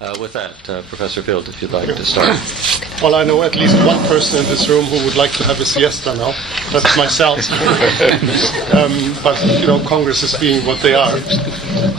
Uh, with that, uh, Professor Wild, if you'd like to start. Well, I know at least one person in this room who would like to have a siesta now. That's myself. um, but, you know, Congress is being what they are.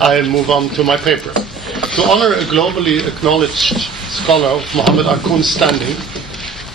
I'll move on to my paper. To honor a globally acknowledged scholar, Muhammad Arkoun standing,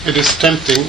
it is tempting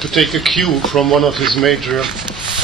to take a cue from one of his major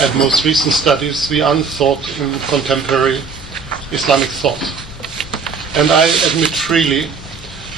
and most recent studies, The Unthought in Contemporary Islamic Thought. And I admit freely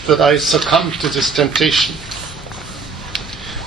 that I succumbed to this temptation.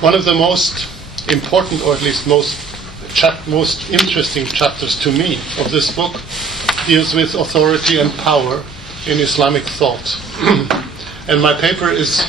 One of the most important, or at least most, chap- most interesting chapters to me of this book deals with authority and power in Islamic thought. and my paper is,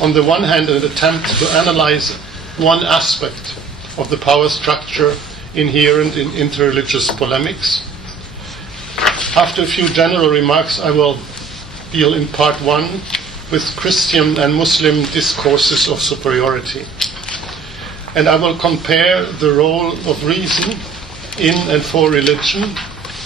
on the one hand, an attempt to analyze one aspect of the power structure inherent in interreligious polemics. After a few general remarks, I will deal in part one with Christian and Muslim discourses of superiority. And I will compare the role of reason in and for religion,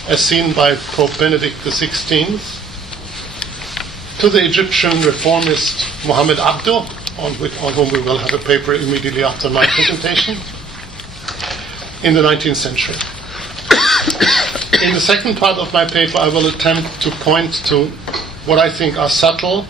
as seen by Pope Benedict XVI, to the Egyptian reformist Muhammad Abduh, on, which, on whom we will have a paper immediately after my presentation, in the 19th century. In the second part of my paper, I will attempt to point to what I think are subtle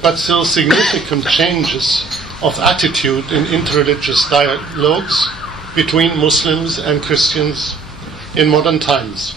but still significant changes of attitude in interreligious dialogues between Muslims and Christians in modern times.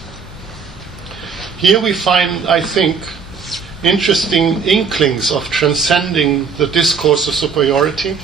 Here we find, I think, interesting inklings of transcending the discourse of superiority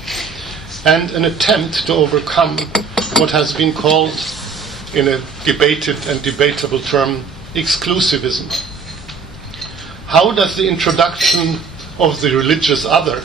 and an attempt to overcome what has been called, in a debated and debatable term, exclusivism. How does the introduction of the religious other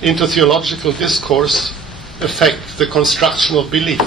into theological discourse affect the construction of belief?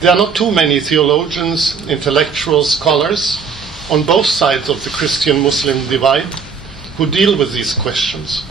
There are not too many theologians, intellectuals, scholars on both sides of the Christian Muslim divide who deal with these questions.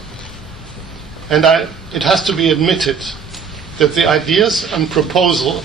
And I, it has to be admitted that the ideas and proposal,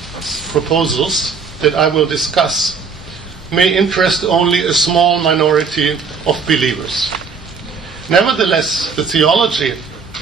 proposals that I will discuss may interest only a small minority of believers. Nevertheless, the theology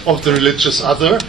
of the religious other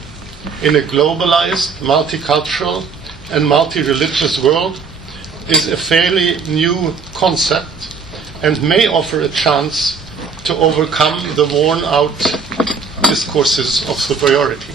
in a globalized, multicultural, and multi religious world is a fairly new concept and may offer a chance to overcome the worn out discourses of superiority.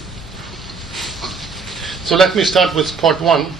So let me start with part one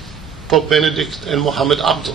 Pope Benedict and Muhammad Abduh.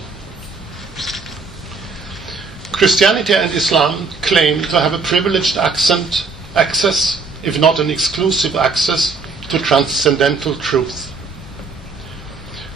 Christianity and Islam claim to have a privileged accent, access, if not an exclusive access, to transcendental truth.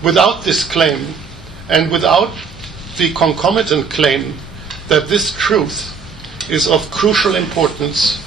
Without this claim, and without the concomitant claim that this truth is of crucial importance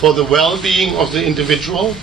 for the well being of the individual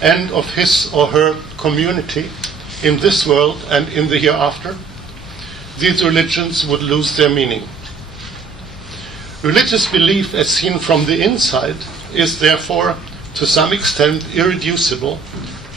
and of his or her community in this world and in the hereafter, these religions would lose their meaning. Religious belief, as seen from the inside, is therefore to some extent irreducible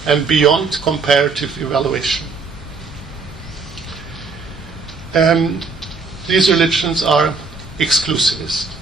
and beyond comparative evaluation. Um, these religions are exclusivist.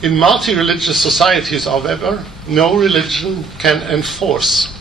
In multi religious societies, however, no religion can enforce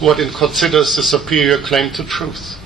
what it considers the superior claim to truth.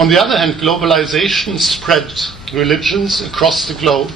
On the other hand, globalization spread religions across the globe,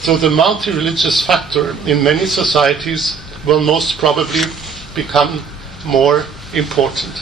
so the multi religious factor in many societies will most probably become more important.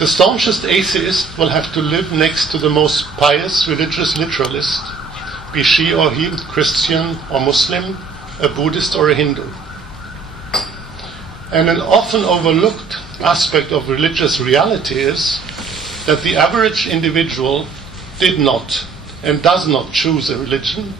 The staunchest atheist will have to live next to the most pious religious literalist, be she or he Christian or Muslim, a Buddhist or a Hindu. And an often overlooked aspect of religious reality is that the average individual did not and does not choose a religion,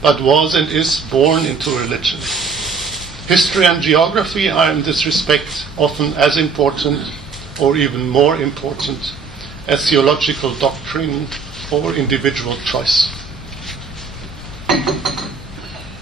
but was and is born into a religion. History and geography are in this respect often as important or even more important as theological doctrine or individual choice.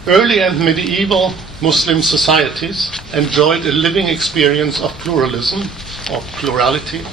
Early and medieval Muslim societies enjoyed a living experience of pluralism, or plurality,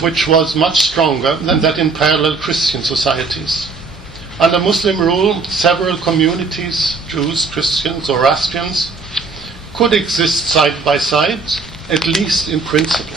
which was much stronger than that in parallel Christian societies. Under Muslim rule, several communities, Jews, Christians, Zoroastrians, could exist side by side, at least in principle.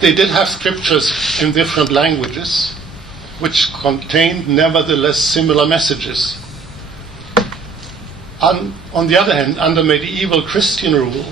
They did have scriptures in different languages, which contained nevertheless similar messages. On, on, the other hand, under medieval Christian rule,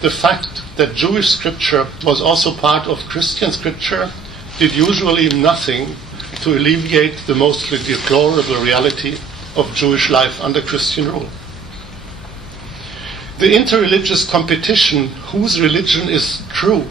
the fact that Jewish scripture was also part of Christian scripture did usually nothing to alleviate the mostly deplorable reality of Jewish life under Christian rule. The interreligious competition, whose religion is true,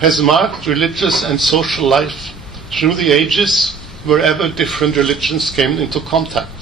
has marked religious and social life through the ages wherever different religions came into contact.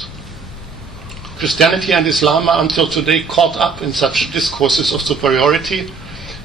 Christianity and Islam are until today caught up in such discourses of superiority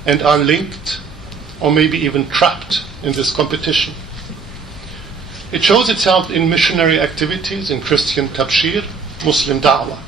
and are linked or maybe even trapped in this competition. It shows itself in missionary activities, in Christian tabshir, Muslim da'wah.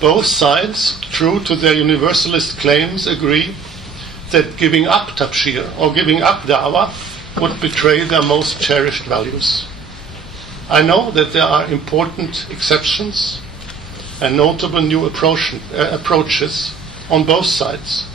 Both sides, true to their universalist claims, agree that giving up tabshir or giving up da'wah would betray their most cherished values. I know that there are important exceptions and notable new approach, uh, approaches on both sides.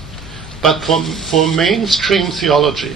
But for, for mainstream theology,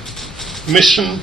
mission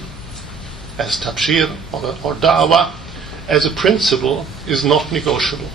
as tabshir or, or da'wah as a principle is not negotiable.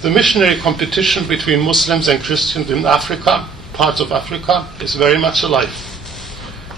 The missionary competition between Muslims and Christians in Africa, parts of Africa, is very much alive.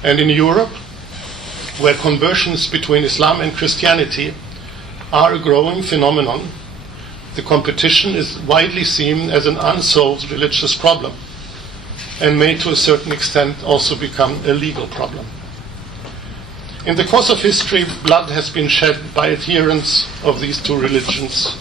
And in Europe, where conversions between Islam and Christianity are a growing phenomenon, the competition is widely seen as an unsolved religious problem and may to a certain extent also become a legal problem. In the course of history, blood has been shed by adherents of these two religions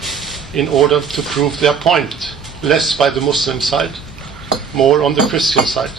in order to prove their point, less by the Muslim side, more on the Christian side.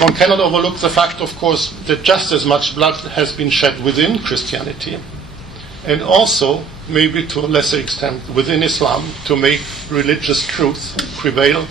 One cannot overlook the fact, of course, that just as much blood has been shed within Christianity, and also, maybe to a lesser extent, within Islam, to make religious truth prevail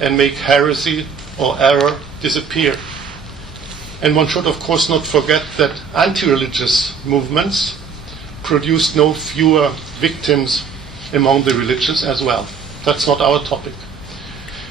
and make heresy or error disappear. And one should, of course, not forget that anti religious movements produced no fewer victims among the religious as well. That's not our topic.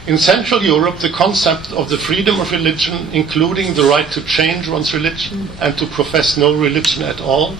In Central Europe, the concept of the freedom of religion, including the right to change one's religion and to profess no religion at all,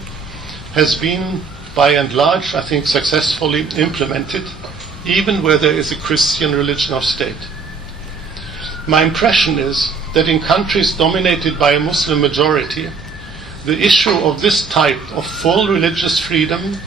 has been, by and large, I think, successfully implemented, even where there is a Christian religion of state. My impression is that in countries dominated by a Muslim majority, the issue of this type of full religious freedom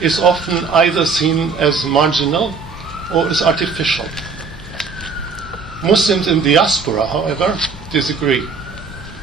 is often either seen as marginal or as artificial. Muslims in diaspora, however, disagree.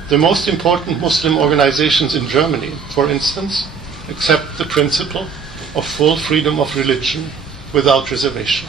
The most important Muslim organizations in Germany, for instance, accept the principle of full freedom of religion without reservation.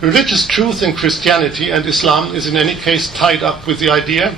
Religious truth in Christianity and Islam is in any case tied up with the idea,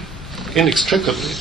inextricably,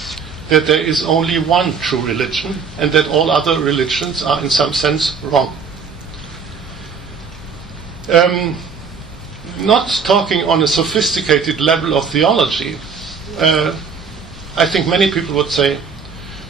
that there is only one true religion and that all other religions are in some sense wrong. Um, not talking on a sophisticated level of theology, uh, I think many people would say,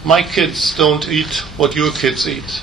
my kids don't eat what your kids eat.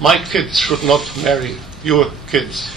My kids should not marry your kids.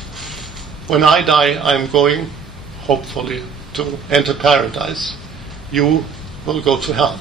When I die, I'm going, hopefully, to enter paradise. You will go to hell.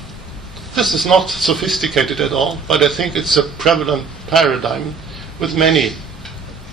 This is not sophisticated at all, but I think it's a prevalent paradigm with many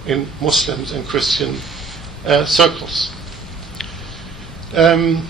in Muslims and Christian uh, circles. Um,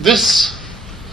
this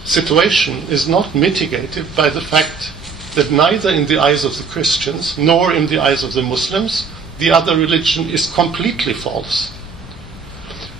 situation is not mitigated by the fact that neither in the eyes of the Christians nor in the eyes of the Muslims the other religion is completely false.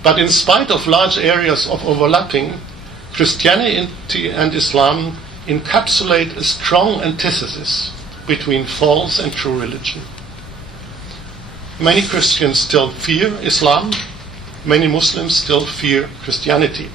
But in spite of large areas of overlapping, Christianity and Islam encapsulate a strong antithesis between false and true religion. Many Christians still fear Islam, many Muslims still fear Christianity.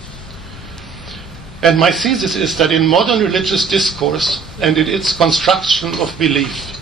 And my thesis is that in modern religious discourse and in its construction of belief,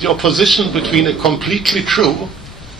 the opposition between a completely true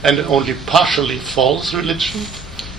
and only partially false religion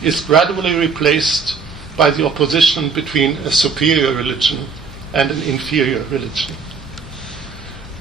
is gradually replaced by the opposition between a superior religion and an inferior religion.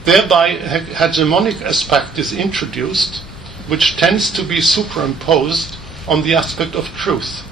Thereby, hegemonic aspect is introduced, which tends to be superimposed on the aspect of truth.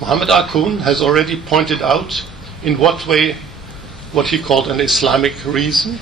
Muhammad Arkoun has already pointed out in what way what he called an Islamic reason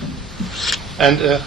and a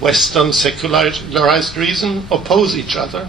Western secularized reason oppose each other,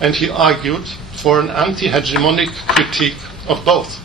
and he argued for an anti hegemonic critique of both.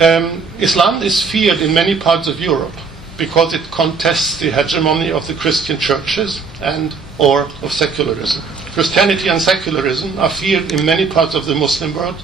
Um, Islam is feared in many parts of Europe because it contests the hegemony of the Christian churches and or of secularism. Christianity and secularism are feared in many parts of the Muslim world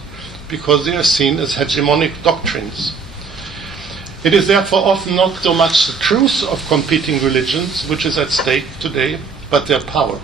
because they are seen as hegemonic doctrines. It is therefore often not so much the truth of competing religions which is at stake today, but their power.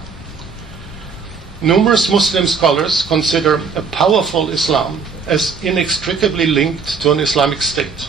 Numerous Muslim scholars consider a powerful Islam as inextricably linked to an Islamic state.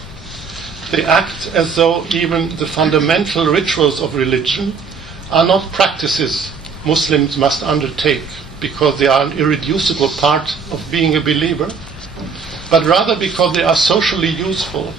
They act as though even the fundamental rituals of religion are not practices Muslims must undertake because they are an irreducible part of being a believer, but rather because they are socially useful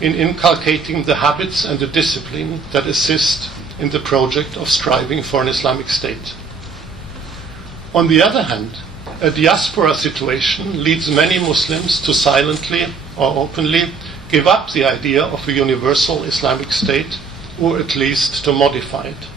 in inculcating the habits and the discipline that assist in the project of striving for an Islamic state. On the other hand, a diaspora situation leads many Muslims to silently or openly give up the idea of a universal Islamic state, or at least to modify it.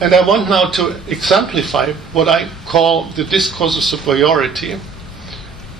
And I want now to exemplify what I call the discourse of superiority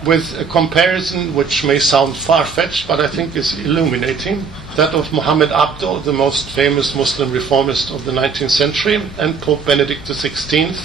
with a comparison which may sound far fetched, but I think is illuminating that of Muhammad Abduh, the most famous Muslim reformist of the 19th century, and Pope Benedict XVI,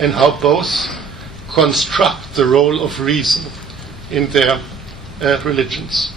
and how both construct the role of reason in their uh, religions.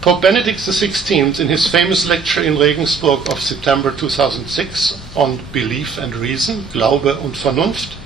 Pope Benedict XVI, in his famous lecture in Regensburg of September 2006 on belief and reason, Glaube und Vernunft,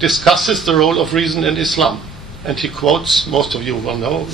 discusses the role of reason in Islam and he quotes, most of you will know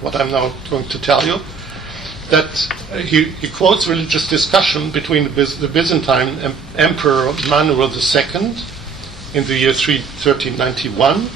what I'm now going to tell you, that he, he quotes religious discussion between the Byzantine em- Emperor Manuel II in the year 1391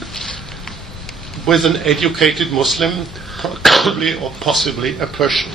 with an educated Muslim, probably or possibly a Persian.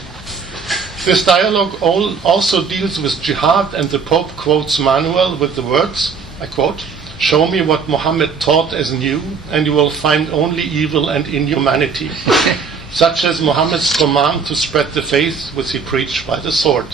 This dialogue also deals with jihad, and the Pope quotes Manuel with the words, I quote, Show me what Muhammad taught as new, and you will find only evil and inhumanity, such as Muhammad's command to spread the faith which he preached by the sword.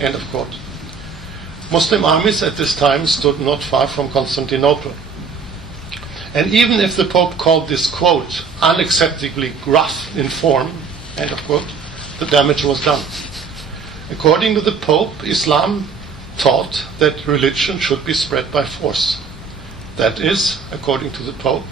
End of quote. Muslim armies at this time stood not far from Constantinople. And even if the Pope called this quote unacceptably gruff in form, end of quote, the damage was done. According to the Pope, Islam taught that religion should be spread by force. That is, according to the Pope,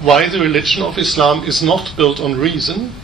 why the religion of Islam is not built on reason,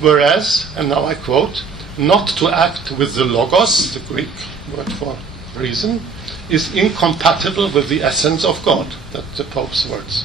whereas, and now I quote, not to act with the logos, the Greek word for reason, is incompatible with the essence of God. That's the Pope's words.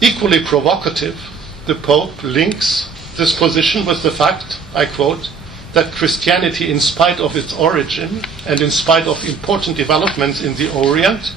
Equally provocative, the Pope links this position with the fact, I quote, that Christianity, in spite of its origin and in spite of important developments in the Orient,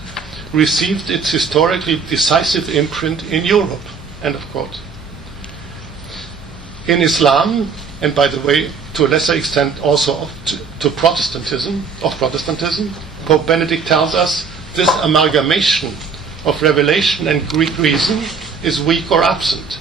received its historically decisive imprint in Europe. End of quote. In Islam, and by the way, to a lesser extent also to, to Protestantism, of Protestantism, Pope Benedict tells us this amalgamation of revelation and Greek reason is weak or absent.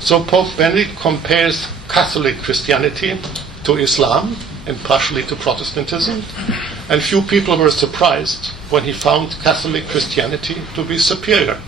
So Pope Benedict compares Catholic Christianity to Islam and partially to Protestantism, and few people were surprised when he found Catholic Christianity to be superior.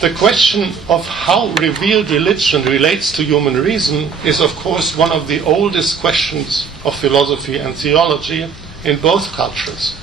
The question of how revealed religion relates to human reason is, of course, one of the oldest questions of philosophy and theology in both cultures.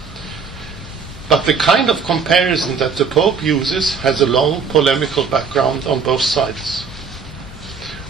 But the kind of comparison that the Pope uses has a long polemical background on both sides.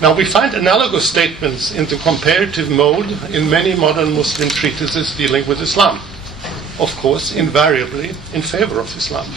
Now, we find analogous statements in the comparative mode in many modern Muslim treatises dealing with Islam. Of course, invariably in favor of Islam.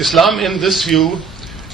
Islam, in this view,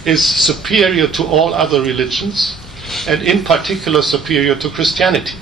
is superior to all other religions, and in particular superior to Christianity.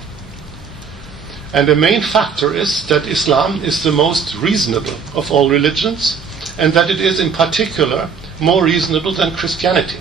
And the main factor is that Islam is the most reasonable of all religions, and that it is in particular more reasonable than Christianity.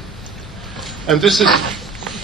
And this is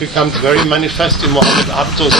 becomes very manifest in Muhammad Abduh's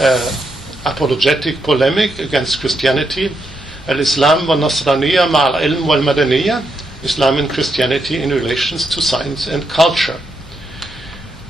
uh, apologetic polemic against Christianity. Al-Islam wa Nasraniya ma'al ilm wal madaniya, Islam and Christianity in relations to science and culture.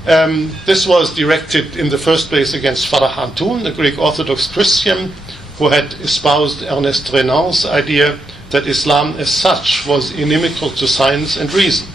Um, this was directed in the first place against Farah Antoun, a Greek Orthodox Christian who had espoused Ernest Renan's idea that Islam as such was inimical to science and reason.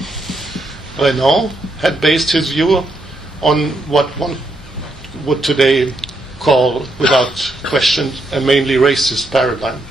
Renan had based his view on what one would today call, without question, a mainly racist paradigm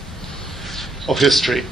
of history.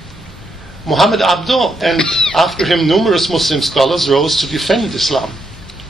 Muhammad Abduh and after him numerous Muslim scholars rose to defend Islam.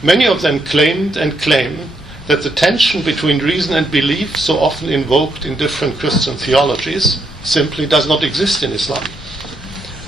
Many of them claimed and claim that the tension between reason and belief, so often invoked in different Christian theologies, simply does not exist in Islam.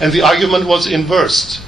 And the argument was inversed.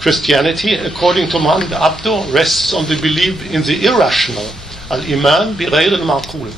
Christianity, according to Muhammad Abduh, rests on the belief in the irrational, al-iman bi al-maqul.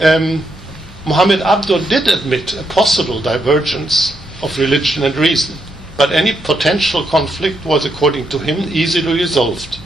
Um, Muhammad Abduh did admit a possible divergence of religion and reason, but any potential conflict was, according to him, easily resolved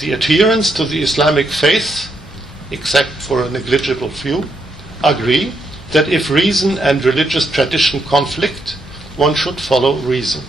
the adherents to the Islamic faith, except for a negligible few, agree that if reason and religious tradition conflict, one should follow reason.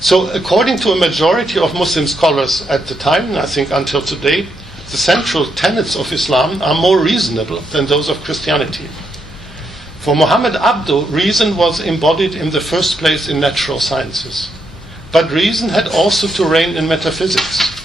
So, according to a majority of Muslim scholars at the time, and I think until today, the central tenets of Islam are more reasonable than those of Christianity. For Muhammad Abduh, reason was embodied in the first place in natural sciences. But reason had also to reign in metaphysics.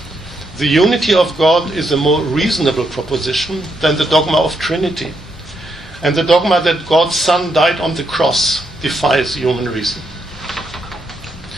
The unity of God is a more reasonable proposition than the dogma of Trinity. And the dogma that God's Son died on the cross defies human reason.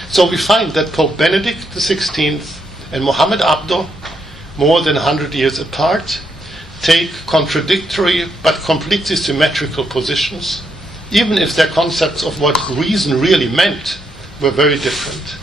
So we find that Pope Benedict XVI and Muhammad Abduh, more than 100 years apart, take contradictory but completely symmetrical positions, even if their concepts of what reason really meant were very different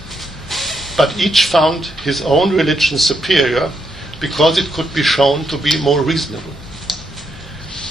but each found his own religion superior because it could be shown to be more reasonable.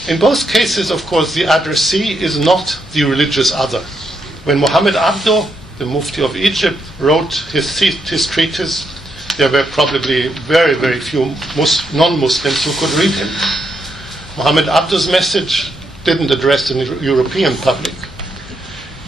In both cases, of course, the addressee is not the religious other. When Muhammad Abduh, the Mufti of Egypt, wrote his, his treatise, there were probably very, very few non Muslims who could read him. Muhammad Abduh's message didn't address the European public.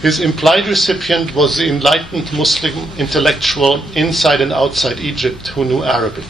His implied recipient was the enlightened Muslim intellectual inside and outside Egypt who knew Arabic.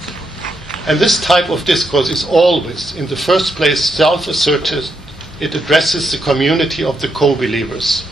And this type of discourse is always, in the first place, self assertive. It addresses the community of the co believers.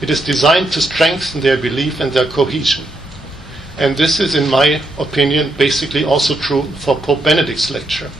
It is designed to strengthen their belief and their cohesion. And this is, in my opinion, basically also true for Pope Benedict's lecture.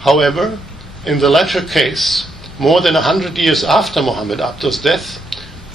However, in the latter case, more than hundred years after Muhammad Abduh's death,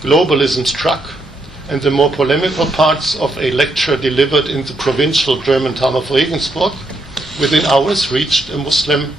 globalism struck, and the more polemical parts of a lecture delivered in the provincial German town of Regensburg within hours reached a Muslim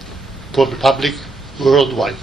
public worldwide.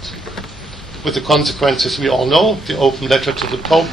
With the consequences we all know the open letter to the Pope,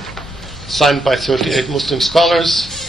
signed by 38 Muslim scholars,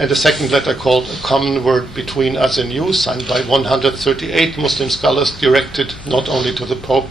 and a second letter called A Common Word Between Us and You, signed by 138 Muslim scholars, directed not only to the Pope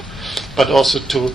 but also to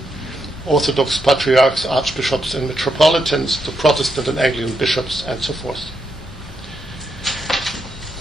Orthodox patriarchs, archbishops, and metropolitans to Protestant and Anglican bishops, and so forth.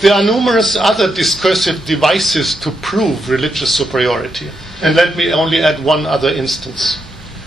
There are numerous other discursive devices to prove religious superiority. And let me only add one other instance.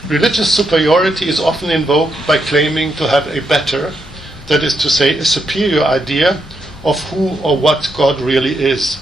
Religious superiority is often invoked by claiming to have a better, that is to say, a superior idea of who or what God really is.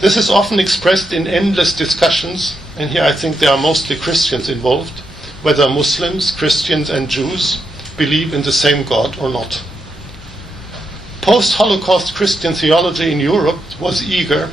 This is often expressed in endless discussions and here I think there are mostly Christians involved, whether Muslims, Christians, and Jews believe in the same God or not. Post Holocaust Christian theology in Europe was eager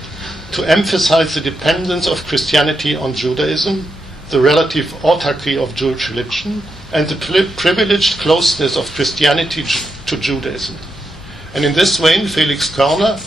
to emphasize the dependence of Christianity on Judaism, the relative autarky of Jewish religion, and the privileged closeness of Christianity to Judaism. And in this vein, Felix Körner,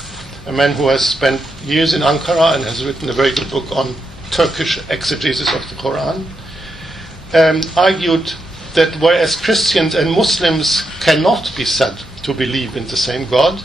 a man who has spent years in Ankara and has written a very good book on Turkish exegesis of the Quran, um, argued that whereas Christians and Muslims cannot be said to believe in the same God,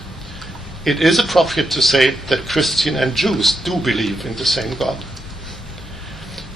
it is appropriate to say that Christian and Jews do believe in the same God.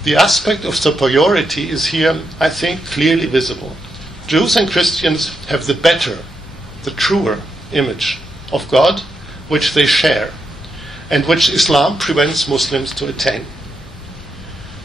The aspect of superiority is here, I think, clearly visible. Jews and Christians have the better, the truer image of God, which they share and which Islam prevents Muslims to attain.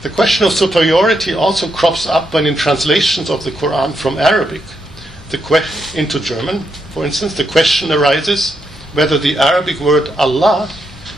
The question of superiority also crops up when in translations of the Quran from Arabic into German, for instance, the question arises whether the Arabic word Allah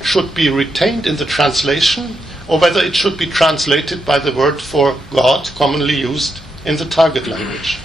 should be retained in the translation or whether it should be translated by the word for God commonly used in the target language.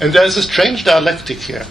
And there is a strange dialectic here.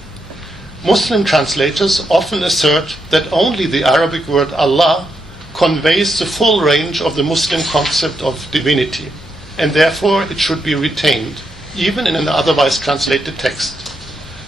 Muslim translators often assert that only the Arabic word Allah conveys the full range of the Muslim concept of divinity, and therefore it should be retained, even in an otherwise translated text.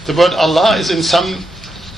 The word Allah is in some,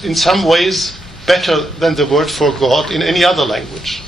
in some ways better than the word for God in any other language.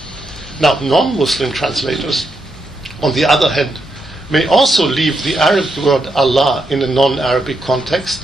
Now, non Muslim translators, on the other hand, may also leave the Arabic word Allah in a non Arabic context,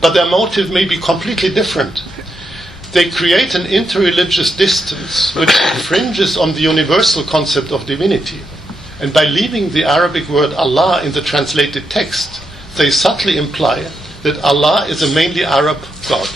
but their motive may be completely different. They create an interreligious distance which infringes on the universal concept of divinity. And by leaving the Arabic word Allah in the translated text, they subtly imply that Allah is a mainly Arab God.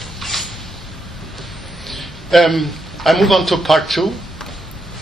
Um, I move on to part two,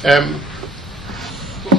um,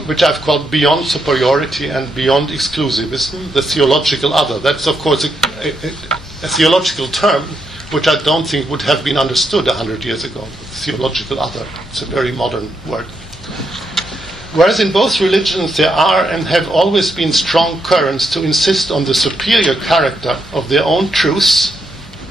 which I've called Beyond Superiority and Beyond Exclusivism, the theological other. That's, of course, a, a, a theological term which I don't think would have been understood a hundred years ago. Theological other. It's a very modern word. Whereas in both religions there are and have always been strong currents to insist on the superior character of their own truths,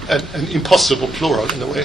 an, an impossible plural in a way,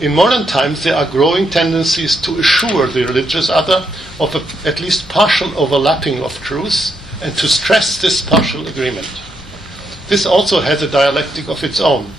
in modern times, there are growing tendencies to assure the religious other of a, at least partial overlapping of truths and to stress this partial agreement. This also has a dialectic of its own.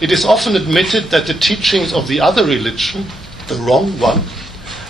It is often admitted that the teachings of the other religion, the wrong one,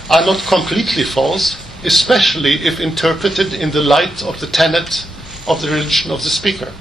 are not completely false, especially if interpreted in the light of the tenet of the religion of the speaker.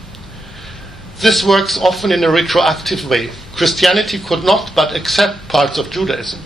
This works often in a retroactive way. Christianity could not but accept parts of Judaism.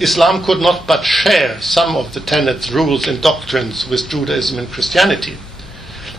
Islam could not but share some of the tenets, rules, and doctrines with Judaism and Christianity.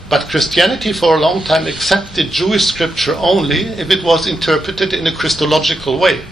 But Christianity for a long time accepted Jewish scripture only if it was interpreted in a Christological way.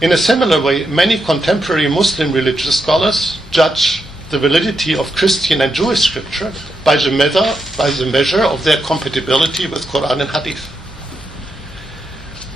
In a similar way, many contemporary Muslim religious scholars judge the validity of Christian and Jewish scripture by the measure, by the measure of their compatibility with Quran and Hadith.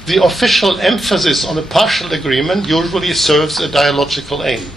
The official emphasis on a partial agreement usually serves a dialogical aim.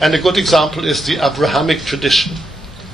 And a good example is the Abrahamic tradition.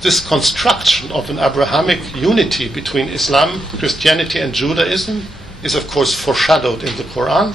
This construction of an Abrahamic unity between Islam, Christianity, and Judaism is, of course, foreshadowed in the Quran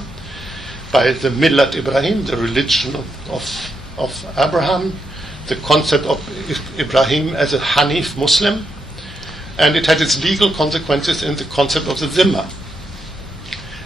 by the Millat Ibrahim, the religion of, of Abraham, the concept of Ibrahim as a Hanif Muslim, and it had its legal consequences in the concept of the Zimma.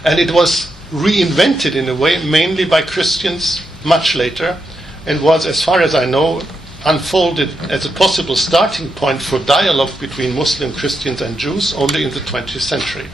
And it was reinvented in a way mainly by Christians much later, and was, as far as I know, unfolded as a possible starting point for dialogue between Muslim Christians and Jews only in the 20th century.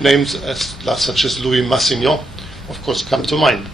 Names as, such as Louis Massignon, of course, come to mind.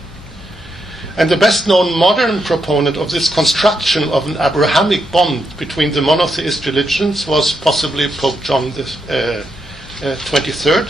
And the best known modern proponent of this construction of an Abrahamic bond between the monotheist religions was possibly Pope John the uh, uh, 23rd,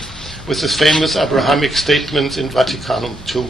with his famous Abrahamic statements in Vaticanum II.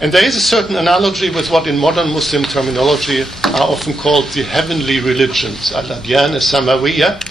And there is a certain analogy with what in modern Muslim terminology are often called the heavenly religions, al-adyan samawiya,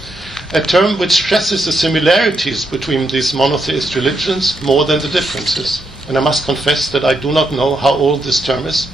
a term which stresses the similarities between these monotheist religions more than the differences. And I must confess that I do not know how old this term is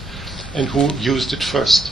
and who used it first.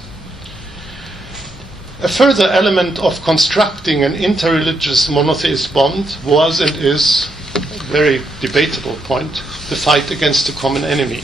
A further element of constructing an interreligious monotheist bond was and is a very debatable point the fight against the common enemy.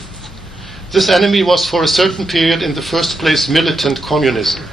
This enemy was for a certain period in the first place militant communism.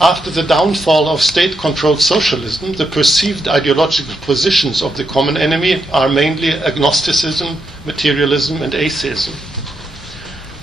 After the downfall of state controlled socialism, the perceived ideological positions of the common enemy are mainly agnosticism, materialism, and atheism.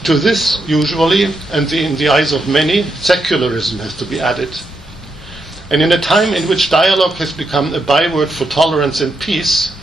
To this, usually, and the, in the eyes of many, secularism has to be added. And in a time in which dialogue has become a byword for tolerance and peace,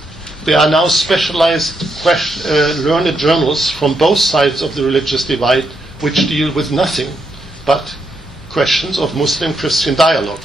there are now specialized uh, learned journals from both sides of the religious divide which deal with nothing but questions of Muslim Christian dialogue.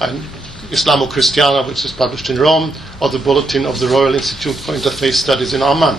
And Islamo Christiana, which is published in Rome, or the Bulletin of the Royal Institute for Interfaith Studies in Amman.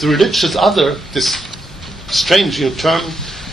The religious other, this strange new term,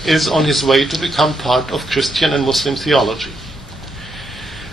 is on his way to become part of Christian and Muslim theology.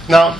Now,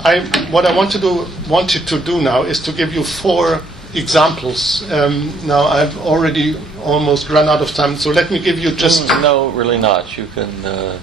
I, what I want to do, wanted to do now is to give you four examples. Um, now, I've already almost run out of time, so let me give you just. Mm, no, really not. You can. Uh,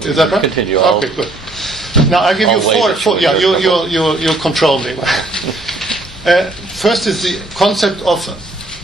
is that right? Continue. I'll, okay, good. Now, I'll give I'll you four. four yeah, you, you, you, you control me. uh, first is the concept of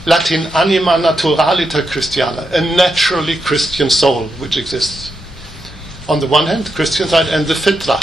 Latin anima naturaliter Christiana, a naturally Christian soul which exists. On the one hand, Christian side, and the fitra,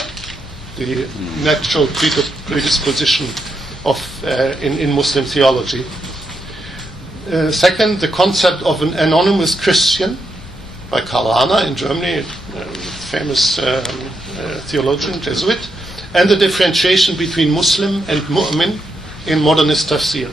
the natural predisposition of uh, in, in Muslim theology. Uh, second, the concept of an anonymous Christian by Karl Rahner in Germany, uh, famous um, uh, theologian, Jesuit, and the differentiation between Muslim and Mu'min in modernist tafsir.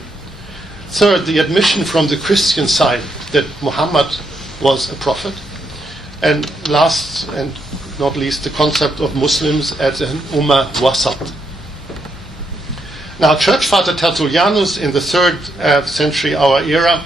Third, the admission from the Christian side that Muhammad was a prophet. And last and not least, the concept of Muslims as an Ummah Wasat. Now, Church Father Tertullianus in the third uh, century, our era,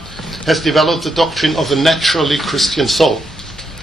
has developed the doctrine of a naturally Christian soul,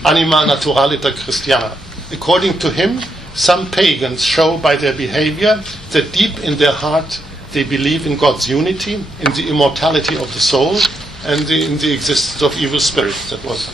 anima naturaliter Christiana. According to him, some pagans show by their behavior that deep in their heart they believe in God's unity, in the immortality of the soul, and the, in the existence of evil spirits. That was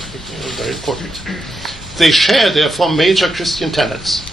very important. They share, therefore, major Christian tenets.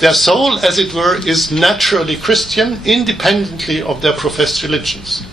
Their soul, as it were, is naturally Christian, independently of their professed religions.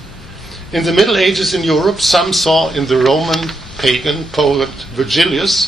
In the Middle Ages in Europe, some saw in the Roman pagan poet Virgilius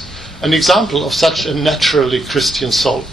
an example of such a naturally Christian soul.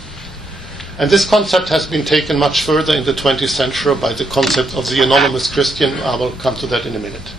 And this concept has been taken much further in the 20th century by the concept of the anonymous Christian. I will come to that in a minute.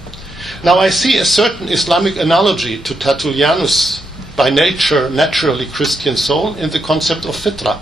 Now, I see a certain Islamic analogy to Tertullianus' by nature naturally Christian soul in the concept of fitra.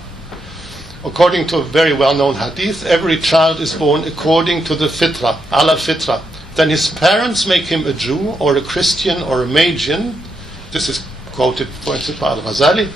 According to a very well known hadith, every child is born according to the fitra, ala fitra. Then his parents make him a Jew or a Christian or a Magian. This is quoted, for instance, by Al Ghazali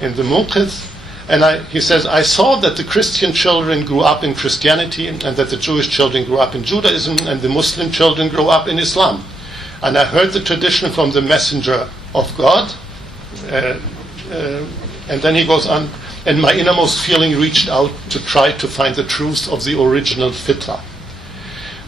in the Munqidh. And I, he says, I saw that the Christian children grew up in Christianity and that the Jewish children grew up in Judaism and the Muslim children grew up in Islam. And I heard the tradition from the messenger of God. Uh, uh, and then he goes on, and my innermost feeling reached out to try to find the truth of the original fitra.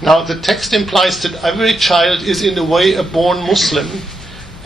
Now, the text implies that every child is in a way a born Muslim,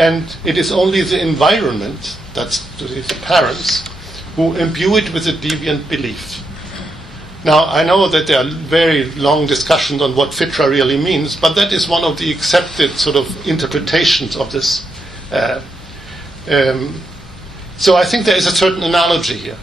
and it is only the environment, that's the parents, who imbue it with a deviant belief. Now, I know that there are very long discussions on what fitra really means, but that is one of the accepted sort of interpretations of this. Uh, um, so I think there is a certain analogy here.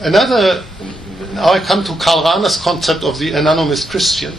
Another, now I come to Karl Rahner's concept of the anonymous Christian.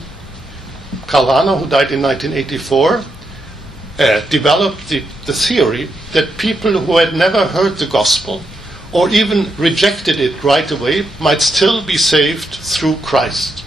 Karl Rahner, who died in 1984, uh, developed the, the theory that people who had never heard the gospel or even rejected it right away might still be saved through Christ.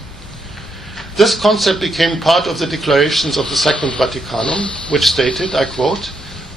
This concept became part of the declarations of the Second Vaticanum, which stated, I quote,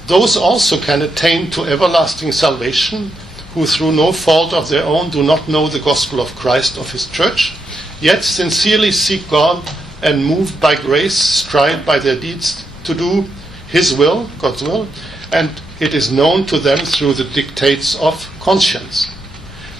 Those also can attain to everlasting salvation who through no fault of their own do not know the gospel of Christ of his church, yet sincerely seek God and moved by grace strive by their deeds to do his will, God's will, and it is known to them through the dictates of conscience.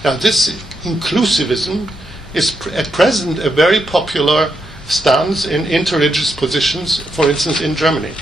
Now, this inclusivism is pr- at present a very popular stance in interreligious positions, for instance, in Germany.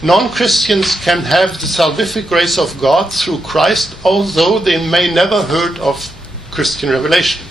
Non Christians can have the salvific grace of God through Christ, although they may never heard of Christian revelation.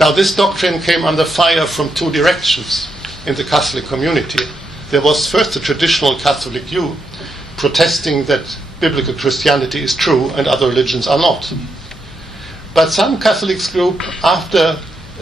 Now, this doctrine came under fire from two directions in the Catholic community. There was first the traditional Catholic view protesting that biblical Christianity is true and other religions are not. But some Catholics group after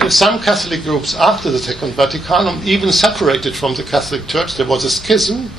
some Catholic groups after the Second Vaticanum even separated from the Catholic Church. There was a schism,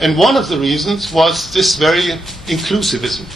and one of the reasons was this very inclusivism.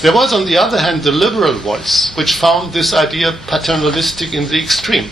There was, on the other hand, the liberal voice, which found this idea paternalistic in the extreme.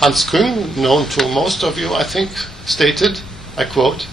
Hans Küng, known to most of you, I think, stated, I quote,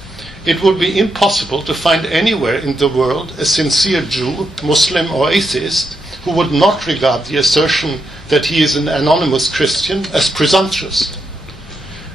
it would be impossible to find anywhere in the world a sincere Jew, Muslim, or atheist who would not regard the assertion that he is an anonymous Christian as presumptuous.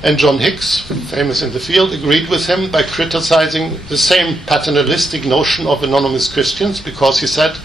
And John Hicks, famous in the field, agreed with him by criticizing the same paternalistic notion of anonymous Christians because he said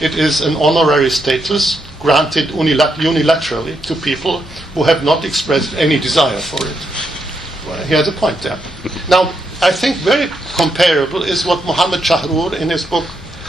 it is an honorary status granted unilaterally to people who have not expressed any desire for it. Well, he has a point there. Now, I think very comparable is what Muhammad Shahrur in his book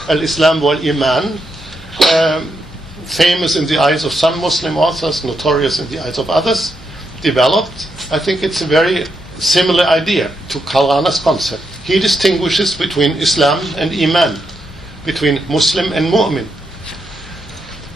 Al Islam wal Iman, um, famous in the eyes of some Muslim authors, notorious in the eyes of others, developed. I think it's a very similar idea to Karl concept. He distinguishes between Islam and Iman, between Muslim and Mu'min.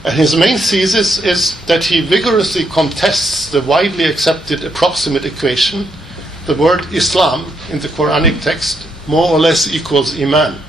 And his main thesis is that he vigorously contests the widely accepted approximate equation the word Islam in the Quranic text more or less equals Iman.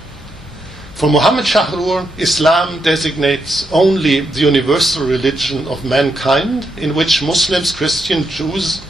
For Muhammad Shahrur, Islam designates only the universal religion of mankind in which Muslims, Christians, Jews,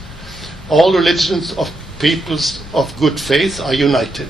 all religions of peoples of good faith are united.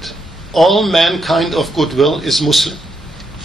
All mankind of goodwill is Muslim.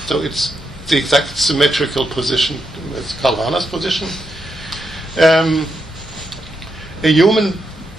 So it's the exact symmetrical position with Karl Rahner's position. Um, a human,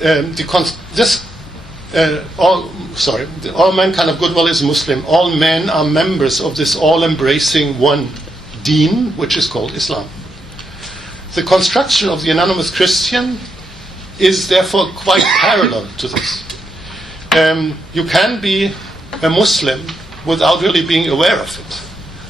um, the, this uh, all sorry, all mankind of goodwill is Muslim. All men are members of this all-embracing one deen, which is called Islam. The construction of the anonymous Christian is therefore quite parallel to this. Um, you can be a Muslim without really being aware of it.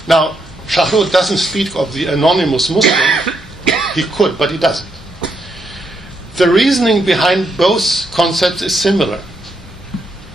Now, Shahrur doesn't speak of the anonymous Muslim. he could, but he doesn't. The reasoning behind both concepts is similar.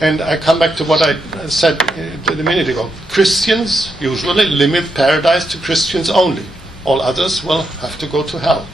And I come back to what I said uh, a minute ago. Christians usually limit paradise to Christians only. All others will have to go to hell.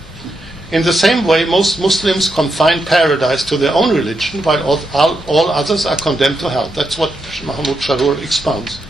In the same way, most Muslims confine paradise to their own religion, while all, all, others are condemned to hell. That's what Mahmoud Shahrur expounds.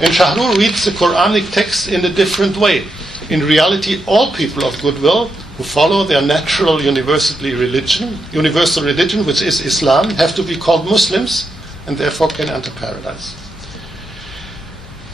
And Shahrur reads the Quranic text in a different way. In reality, all people of goodwill who follow their natural universally religion, universal religion, which is Islam, have to be called Muslims and therefore can enter paradise.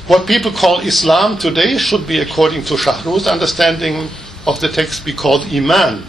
What people call Islam today should be, according to Shahrur's understanding of the text, be called Iman.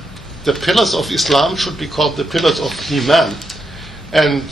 The pillars of Islam should be called the pillars of Iman. And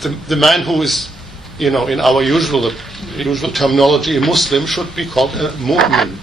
the, the man who is, you know, in our usual, usual terminology, a Muslim should be called a mu'min.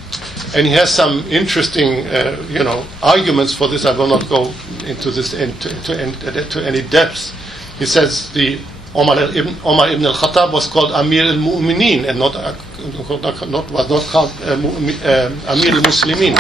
And he has some interesting, uh, you know, arguments for this. I will not go into this into, to, to any depth. He says the Omar ibn, Omar ibn al-Khattab was called Amir al-Mu'minin and not, not, was not called uh, uh, Amir al-Muslimin.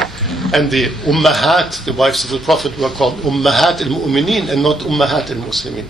And the Ummahat, the wives of the Prophet, were called Ummahat al-Mu'minin and not Ummahat al-Muslimin.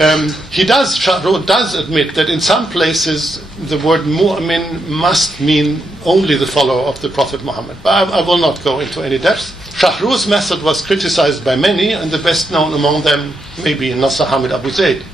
Um, he does, does admit that in some places the word mu'min must mean only the follower of the Prophet Muhammad. But I, I will not go into any depth. Shahrur's method was criticized by many, and the best known among them may be Nasser Hamid Abu Zaid.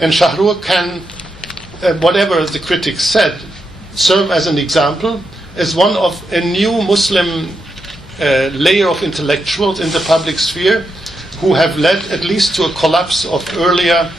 And Shahrur can, uh, whatever the critics said, serve as an example as one of a new Muslim uh, layer of intellectuals in the public sphere who have led at least to a collapse of earlier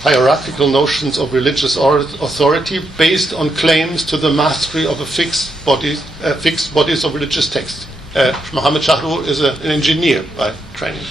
hierarchical notions of religious authority based on claims to the mastery of a fixed body, uh, fixed bodies of religious texts. Uh, Muhammad Shahrur is a, an engineer by training.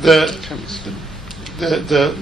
The, the, the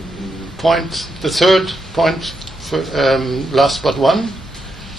point, the third point, for, um, last but one,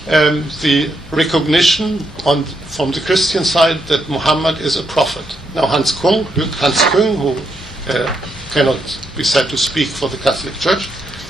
um, the recognition on, from the Christian side that Muhammad is a prophet. Now, Hans Küng, Hans Küng who uh, cannot be said to speak for the Catholic Church,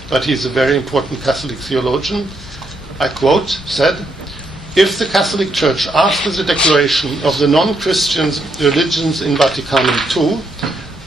but he's a very important Catholic theologian, I quote, said, if the Catholic Church, after the declaration of the non Christian religions in Vatican II,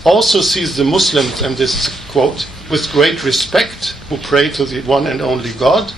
also sees the Muslims, and this quote, with great respect, who pray to the one and only God,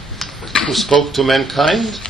who spoke to mankind,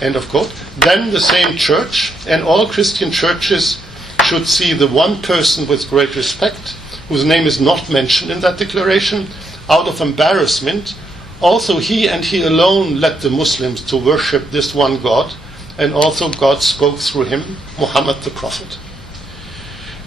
end of quote, then the same church and all Christian churches should see the one person with great respect, whose name is not mentioned in that declaration, out of embarrassment also, he and he alone led the Muslims to worship this one God, and also God spoke through him, Muhammad the Prophet.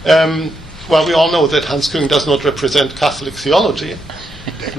Um, well, we all know that Hans Küng does not represent Catholic theology.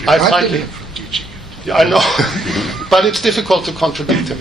I find I know, but it's difficult to contradict him.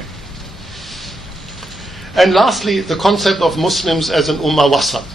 And lastly, the concept of Muslims as an ummah wasat.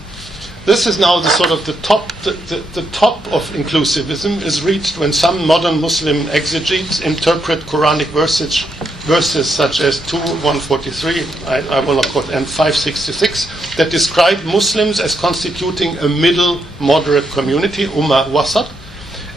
This is now the sort of the top, the, the, the top of inclusivism is reached when some modern Muslim exegetes interpret Quranic verses, verses such as 2, 143, I, I will not quote, and 566, that describe Muslims as constituting a middle moderate community, Ummah Wasat,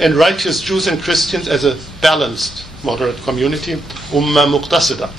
and righteous Jews and Christians as a balanced moderate community, Ummah Muqtasida.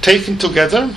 Taken together,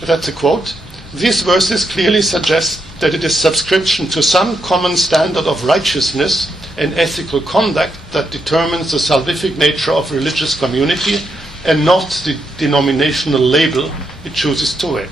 that's a quote, these verses clearly suggest that it is subscription to some common standard of righteousness and ethical conduct that determines the salvific nature of religious community and not the denominational label it chooses to wear.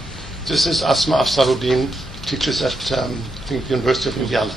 This is Asma Afsaruddin, teaches at um, the University of Indiana.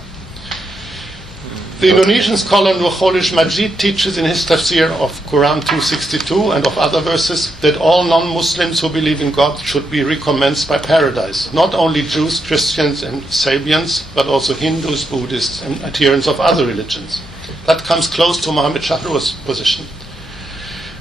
The Indonesian scholar Nurcholish Madjid teaches in his tafsir of Quran 262 and of other verses that all non Muslims who believe in God should be recommenced by paradise. Not only Jews, Christians, and Sabians, but also Hindus, Buddhists, and adherents of other religions. That comes close to Muhammad Shahrur's position.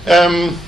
Um,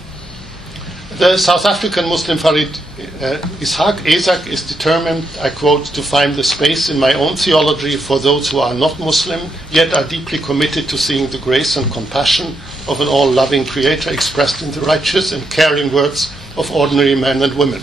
the South African Muslim Farid uh, Ishaq Esack is determined, I quote, to find the space in my own theology for those who are not Muslim, yet are deeply committed to seeing the grace and compassion of an all loving Creator expressed in the righteous and caring words of ordinary men and women.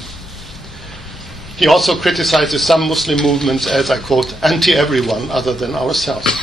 He also criticizes some Muslim movements as, I quote, anti everyone other than ourselves.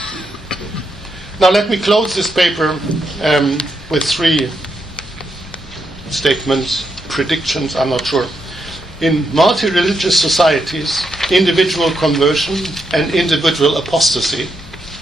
Now, let me close this paper um, with three statements, predictions, I'm not sure. In multi religious societies, individual conversion and individual apostasy,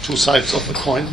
two sides of a coin,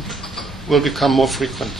will become more frequent.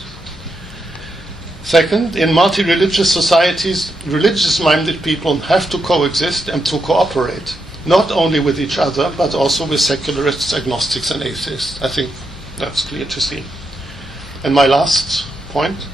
Second, in multi religious societies, religious minded people have to coexist and to cooperate, not only with each other, but also with secularists, agnostics, and atheists. I think that's clear to see. And my last point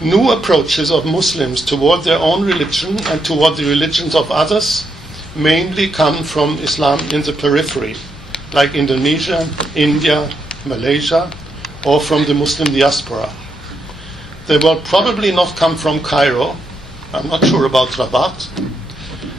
new approaches of Muslims toward their own religion and toward the religions of others mainly come from Islam in the periphery, like Indonesia, India, Malaysia, or from the Muslim diaspora. They will probably not come from Cairo, I'm not sure about Rabat,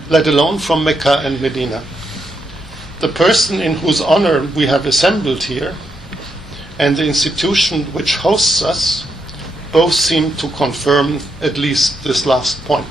let alone from Mecca and Medina. The person in whose honor we have assembled here and the institution which hosts us both seem to confirm at least this last point.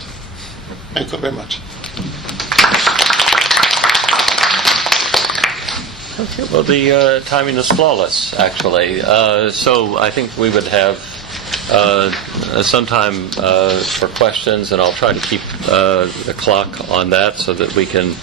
Thank you very much. Okay, well, the uh, timing is flawless, actually. Uh, so I think we would have uh, some time uh, for questions, and I'll try to keep uh, the clock on that so that we can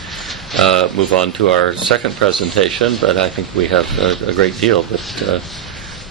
uh, move on to our second presentation. But I think we have a, a great deal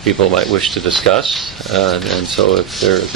people might wish to discuss. Uh, and so if there's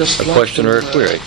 a, a like question or a uh, query.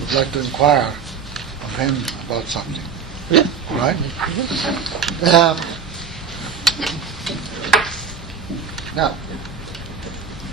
would like to inquire of him about something. Yeah. Right? Um, now,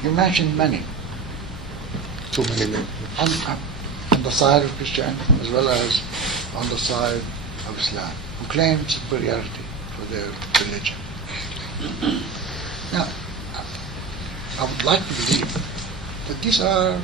you mentioned many. Too many men. On, on the side of Christianity as well as on the side of Islam who claim superiority for their religion. Now, I would like to believe that these are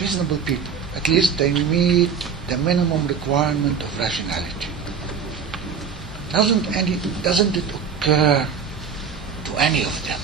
reasonable people. At least they meet the minimum requirement of rationality. Doesn't any doesn't it occur to any of them?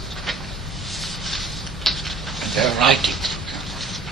And they're writing,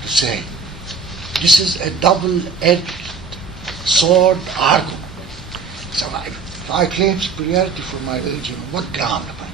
to say, this is a double-edged sword argument. So I, I claim superiority for my religion, on what ground am I?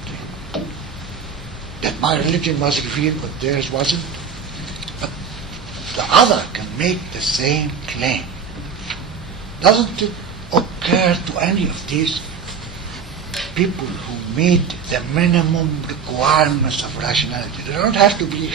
That my religion was revealed but theirs wasn't? But the other can make the same claim. Doesn't it occur to any of these people who meet the minimum requirements of rationality? They don't have to be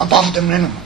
above the minimum.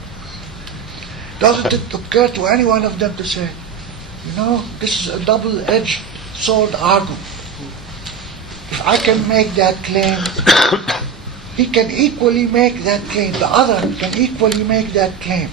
Doesn't it occur to any one of them to say, you know, this is a double-edged sword argument. If I can make that claim, he can equally make that claim. The other can equally make that claim.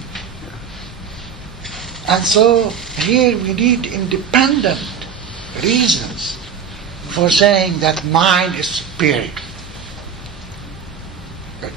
And so here we need independent reasons for saying that mine is superior.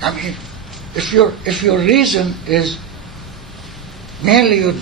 I mean, if your if your reason is merely your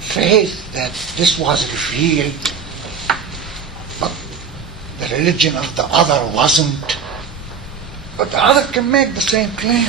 faith that this was revealed, but the religion of the other wasn't. But the other can make the same claim.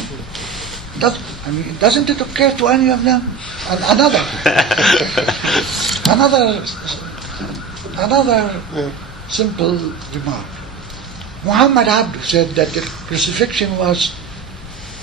Does, I mean, doesn't it occur to any of them? An- Another, another, another uh, simple remark. Muhammad Abduh said that the crucifixion was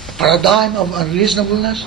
a paradigm of unreasonableness.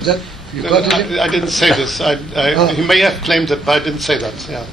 Is that you No, got no, it? I, I didn't say this. I, I, Oh. He may have claimed it, but I didn't say that. Yeah.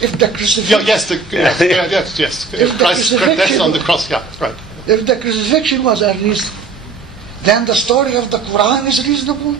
If the Yeah, crucifixion, yes, the, yes, yeah, yes, yes. If the Christ, that's crucifixion- on the cross. Yeah, right. if the crucifixion was unreasonable, then the story of the Quran is reasonable.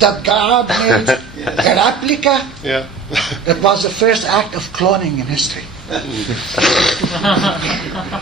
That God made a replica. Yeah. That was the first act of cloning in history.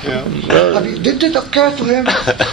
yeah. I mean, did it occur to him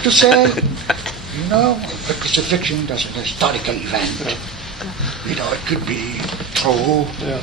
to say, you know, the crucifixion is an historical event. You know, it could be true. Yeah.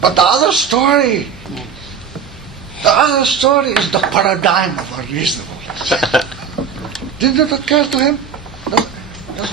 But the other story, the other story is the paradigm of unreasonableness. Did it occur to him? No.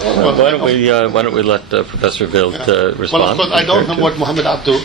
Well, why don't we uh, why don't we let uh, Professor Wild uh, respond? Well, of course, I don't know what Muhammad Abduh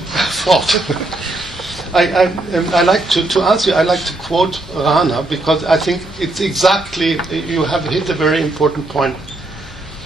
thought. I, I, um, I like to, to answer, you, I like to quote Rahner because I think it's exactly, you have hit a very important point.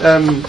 Um,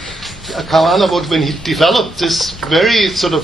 Karl when he developed this very sort of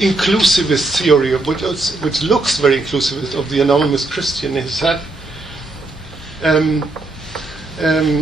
inclusivist theory, which, is- which looks very inclusivist, of the anonymous Christian, he said, um, um,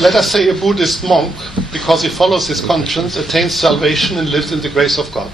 let us say a Buddhist monk, because he follows his conscience, attains salvation and lives in the grace of God.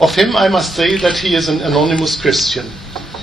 Of him, I must say that he is an anonymous Christian.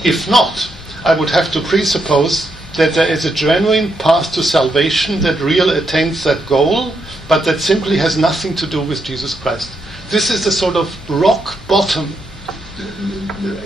If not, I would have to presuppose that there is a genuine path to salvation that really attains that goal, but that simply has nothing to do with Jesus Christ. This is the sort of rock bottom.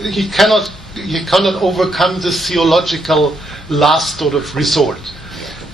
He cannot, he cannot overcome this theological last sort of resort.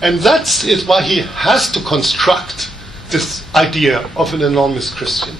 And that's why he has to construct this idea of an anonymous Christian.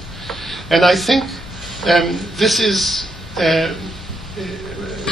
And I think um, this is uh,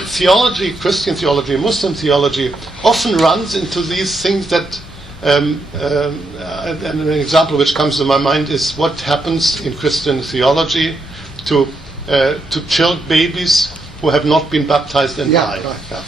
theology, Christian theology, Muslim theology, often runs into these things that. Um, um, uh, an example which comes to my mind is what happens in Christian theology to uh, to chilled babies who have not been baptized and Yeah, die. right. Yeah.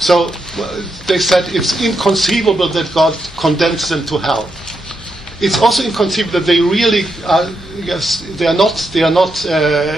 So they said it's inconceivable that God condemns them to hell. It's also inconceivable that they really are. Yes, they are not. They are not. Uh,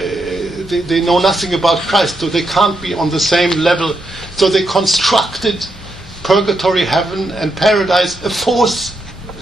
they, they know nothing about Christ, so they can't be on the same level. So they constructed purgatory, heaven, and paradise, a fourth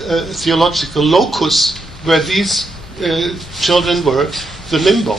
uh, theological locus where these uh, children were, the limbo.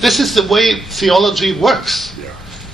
This is the way theology works.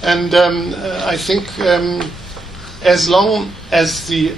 And um, uh, I think um, as long as the,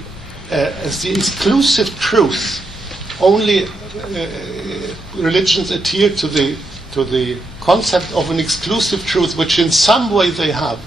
as the exclusive truth only uh, religions adhere to the, to the concept of an exclusive truth, which in some way they have,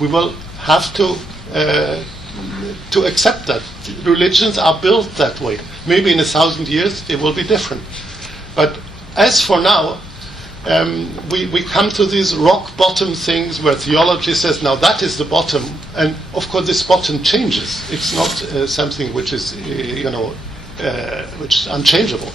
we will have to, uh, to accept that. Religions are built that way. Maybe in a thousand years they will be different. But as for now, um, we, we come to these rock bottom things where theology says, now that is the bottom. And of course, this bottom changes. It's not uh, something which is, uh, you know, uh, which is unchangeable.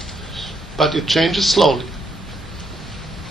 But it changes slowly.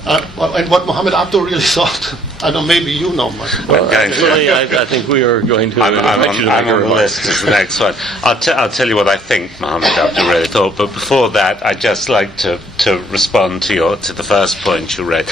Uh, and what Muhammad Abdul really thought, I don't know, maybe you know much. Well, Okay. actually, I, I think we are going to I'm, I'm on, to I'm a on the remark. list as the next one. I'll, t- I'll tell you what I think Mohammed Abdul really thought, but before that, I'd just like to, to respond to your to the first point you raised.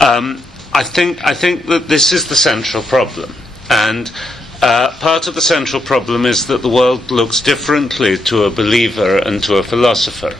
Um, I think I think that this is the central problem, and uh, part of the central problem is that the world looks differently to a believer and to a philosopher.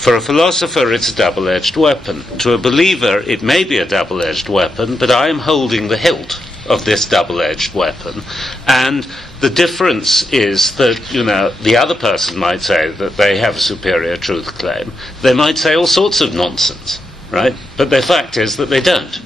For a philosopher, it's a double edged weapon. To a believer, it may be a double edged weapon, but I am holding the hilt of this double edged weapon. And the difference is that, you know, the other person might say that they have a superior truth claim. They might say all sorts of nonsense, right? But the fact is that they don't.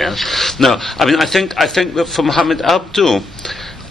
Yeah? No, I mean, I think, I think that for Muhammad Abdul,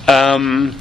um,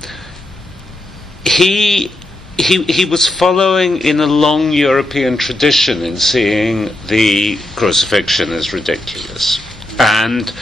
he he he was following in a long European tradition in seeing the crucifixion as ridiculous, and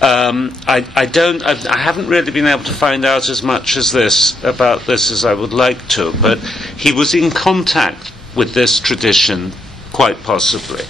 um, I, I don't I, I haven't really been able to find out as much as this about this as I would like to, but he was in contact with this tradition quite possibly.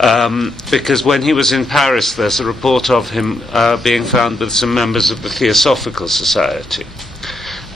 Um, because when he was in Paris, there's a report of him uh, being found with some members of the Theosophical Society.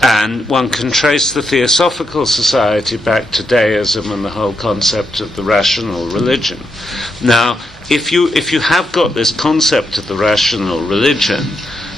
And one can trace the Theosophical Society back to deism and the whole concept of the rational religion. Now, if you, if you have got this concept of the rational religion,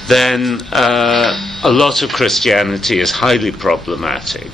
then uh, a lot of Christianity is highly problematic.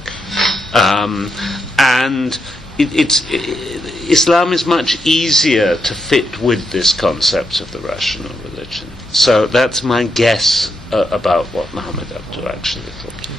Um, and it, it's, it, Islam is much easier to fit with this concept of the rational religion. So that's my guess uh, about what Muhammad Abdul actually thought.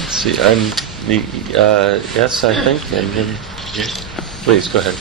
Let's see, I'm uh, yes, I think, and then please go ahead.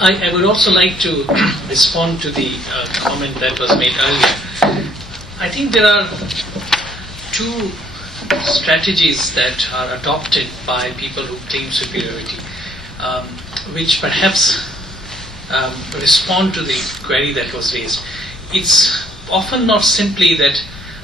I, I would also like to respond to the uh, comment that was made earlier. I think there are two strategies that are adopted by people who claim superiority, um, which perhaps um, respond to the query that was raised. It's often not simply that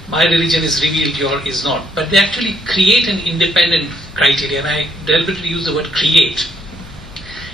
my religion is revealed, your is not, but they actually create an independent criteria, and I deliberately use the word create,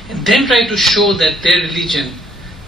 and then try to show that their religion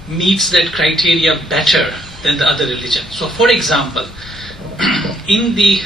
meets that criteria better than the other religion. So, for example, in the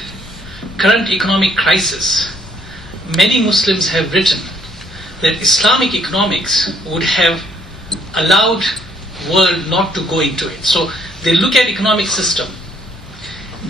current economic crisis, many Muslims have written that Islamic economics would have allowed world not to go into it. So they look at economic system,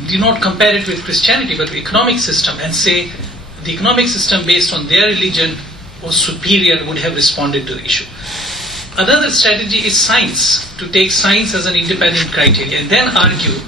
do not compare it with Christianity, but the economic system, and say the economic system based on their religion was superior, would have responded to the issue. Another strategy is science, to take science as an independent criteria, and then argue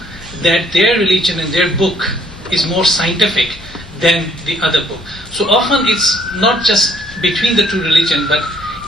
that their religion and their book is more scientific than the other book. So often it's not just between the two religions, but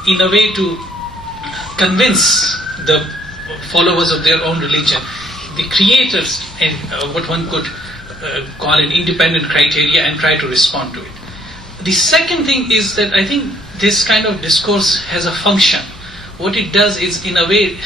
in a way to convince the followers of their own religion, the creators, and uh, what one could uh, call an independent criteria, and try to respond to it. The second thing is that I think this kind of discourse has a function. What it does is, in a way,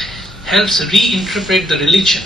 helps reinterpret the religion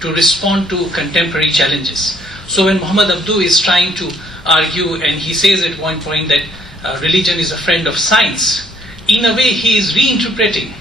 to respond to contemporary challenges. So when Muhammad Abduh is trying to argue, and he says at one point that uh, religion is a friend of science, in a way he is reinterpreting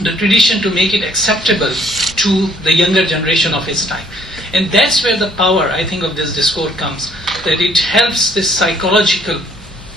the tradition to make it acceptable to the younger generation of his time. And that's where the power, I think, of this discourse comes, that it helps this psychological,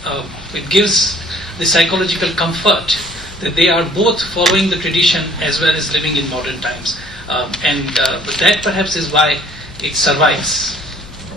uh, it gives the psychological comfort that they are both following the tradition as well as living in modern times. Um, and uh, that perhaps is why it survives.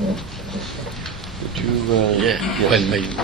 Would you? Uh, Yeah, yes. well, maybe.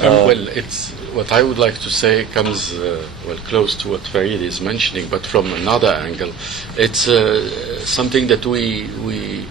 Um, well, it's what I would like to say comes uh, well close to what Farid is mentioning, but from another angle. It's uh, something that we we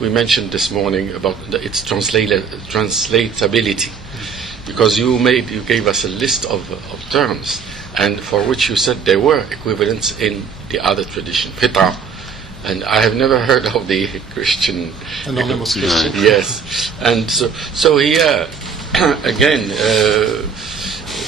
we mentioned this morning about the, its translata- translatability, because you made you gave us a list of of terms, and for which you said there were equivalents in the other tradition, fitra. And I have never heard of the Christian Anonymous Christian. yes, and so so here again, uh,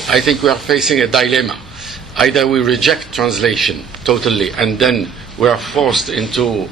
I think we are facing a dilemma. Either we reject translation totally, and then we are forced into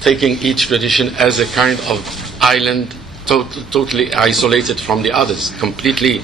taking each tradition as a kind of island, tot- totally isolated from the others. Completely,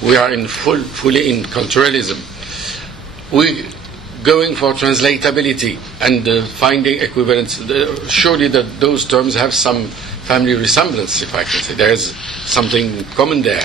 we are in full, fully in culturalism. We going for translatability and uh, finding equivalents. The, surely that those terms have some family resemblance, if I can say. There is something common there,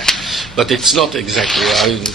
but it's not exactly. I mean,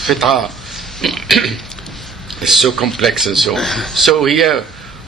is so complex and so on. So here,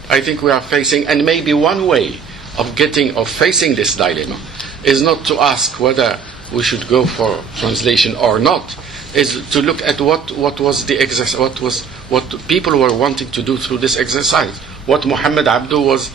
I think we are facing, and maybe one way of getting of facing this dilemma is not to ask whether we should go for translation or not, is to look at what, what was the exercise, what was what people were wanting to do through this exercise, what Muhammad Abduh was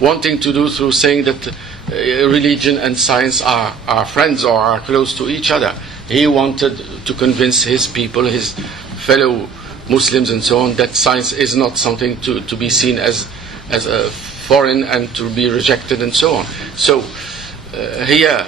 wanting to do through saying that uh, religion and science are, are friends or are close to each other. He wanted to convince his people, his fellow Muslims and so on, that science is not something to, to be seen as, as a foreign and to be rejected and so on. So uh, here,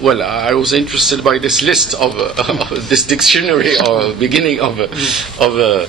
well, I was interested by this list of, uh, of this dictionary or beginning of a, of a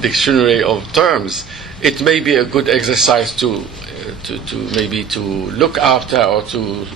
dictionary of terms. It may be a good exercise to, uh, to, to maybe to look after or to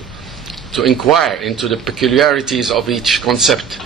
to inquire into the peculiarities of each concept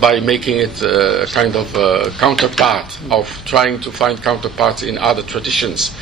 by making it uh, a kind of uh, counterpart of trying to find counterparts in other traditions.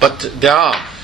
But there are, uh,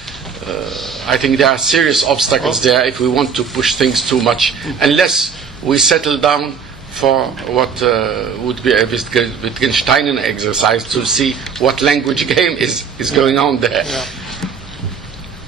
I think, there are serious obstacles there if we want to push things too much, unless we settle down for what uh, would be a Wittgensteinian exercise to see what language game is, is going on there.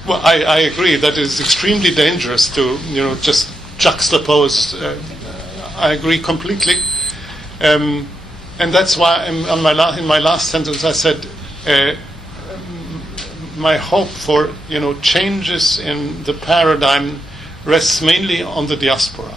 Well, I, I agree that is extremely dangerous to, you know, just juxtapose. Uh, I agree completely. Um, and that's why I'm on my la- in my last sentence I said uh, my hope for, you know, changes in the paradigm rests mainly on the diaspora.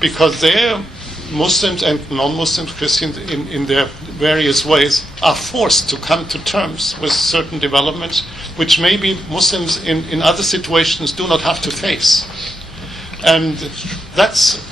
Because there, Muslims and non-Muslims, Christians, in, in their various ways, are forced to come to terms with certain developments which maybe Muslims in, in other situations do not have to face. And that's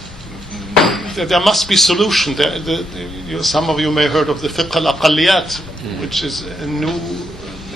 there must be solution. There, the, you some of you may have heard of the fiqh al-aqalliyat, mm. which is a new,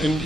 in,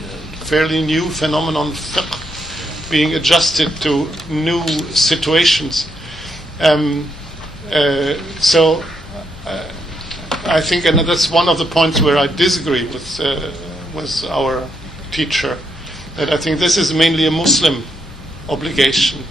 fairly new phenomenon, fiqh, being adjusted to new situations. Um, uh, so uh, I think, and that's one of the points where I disagree with uh, with our teacher, that I think this is mainly a Muslim obligation.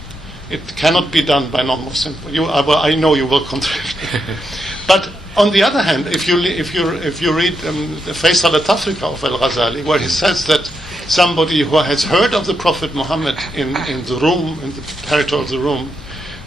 It cannot be done by non-Muslim. You, I, will- I know you will contradict me. but on the other hand, if you if you if you read um, the Faisal al-Tafrika of Al-Ghazali, where he says that somebody who has heard of the Prophet Muhammad in, in the Rum, in the territory of the Rum,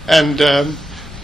and um,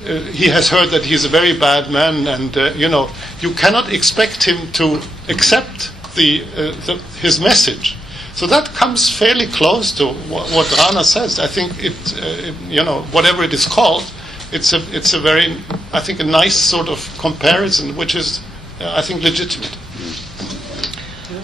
uh, he has heard that he's a very bad man, and uh, you know you cannot expect him to accept the, uh, the his message. So that comes fairly close to what, what Rahner says. I think it, uh, you know, whatever it is called, it's a it's a very, I think, a nice sort of comparison, which is, uh, I think, legitimate.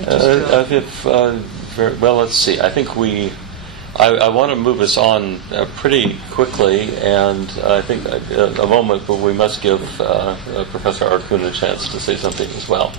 Uh, if, uh, well, let's see. I think we. I, I want to move us on uh, pretty quickly, and I think uh, a moment, but we must give uh, uh, Professor Arkoun a chance to say something as well.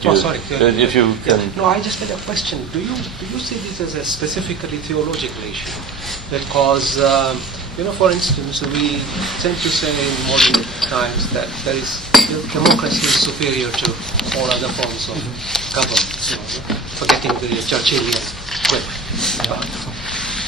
Do Oh, sorry. uh, If you can. No, I just had a question. Do you do you see this as a specifically theological issue? Because um, you know, for instance, we tend to say in modern times that there is democracy is superior to all other forms of government. You know, forgetting the Churchillian quip.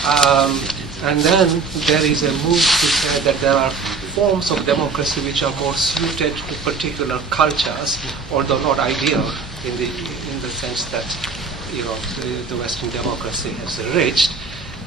Um, and then there is a move to say that there are forms of democracy which are more suited to particular cultures, although not ideal in the in the sense that you know the, the Western democracy has reached.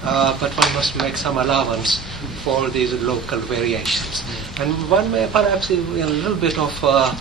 Uh, but one must make some allowance for these local variations. And one may perhaps in a little bit of uh,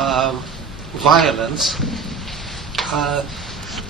um, violence uh,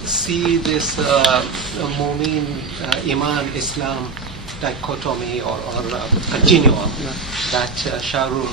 see this uh, Mumin, uh, Iman, Islam dichotomy or, or uh, continuum that uh, Shahrur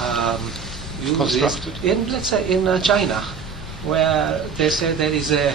um, uses in, let's say, in uh, China, where they say there is a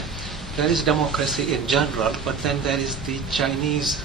there is democracy in general, but then there is the Chinese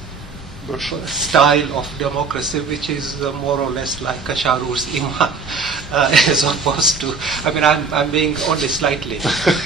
style of democracy, which is uh, more or less like a Shahrur's Iman, uh, as opposed to. I mean, I'm, I'm being only slightly.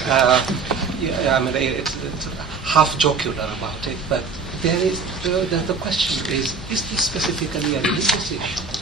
Uh, yeah, I mean, it's, it's half jocular about it, but there is the, the, the question is: Is this specifically a religious issue?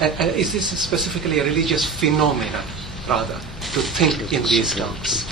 Uh, uh, is this specifically a religious phenomenon, rather, to think in these terms?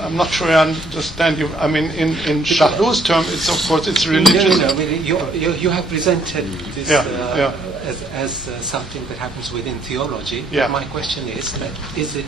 I'm not sure I understand you. I mean, in in Shahrur's term, it's of course it's religious. No, no, no, I mean, you, you, you have presented this Yeah, uh, yeah. as, as uh, something that happens within theology. Yeah. My question is that is it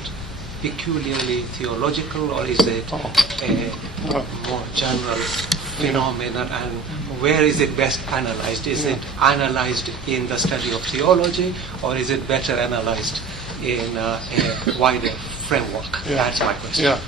peculiarly theological or is it Oh. a more general phenomenon and where is it best analyzed? Is it analyzed in the study of theology or is it better analyzed in uh, a wider framework? Yeah. That's my question. Yeah.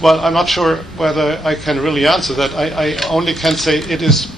Well, I'm not sure whether I can really answer that. I, I only can say it is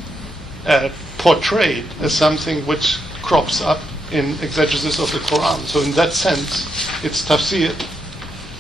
uh, portrayed as something which crops up in exegesis of the Quran. So, in that sense, it's tafsir,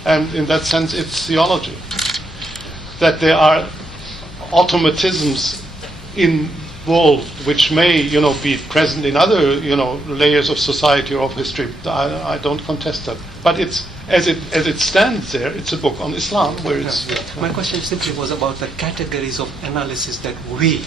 and in that sense, it's theology. That there are automatisms involved which may, you know, be present in other, you know, layers of society or of history. I, I don't contest that. But it's as it as it stands there, it's a book on Islam where it's My question simply was about the categories of analysis that we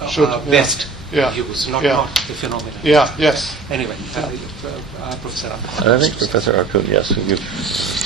uh, Should, uh, best Yeah. views, not, Yeah. not the phenomenon. Yeah, yes. Anyway, uh, uh, Professor Alcott. I think Professor Arkoun, yes, you,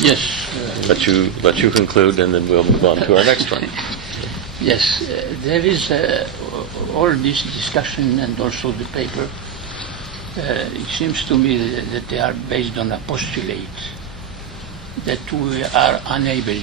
Yes, let you let you conclude, and then we'll move on to our next one. yes. Uh, there is uh, all this discussion and also the paper. Uh, it seems to me that, they are based on a postulate that we are unable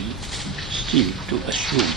still to assume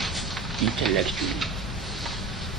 intellectually.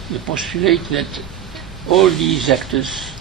The postulate that all these actors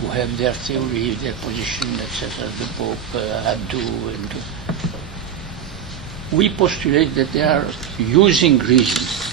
who have their theory, their position, etc., the Pope, uh, Abduh, and we postulate that they are using reason,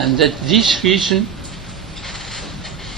and that this reason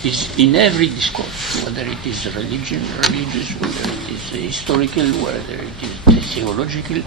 is in every discourse, whether it is religion, religious, whether it is historical, whether it is theological,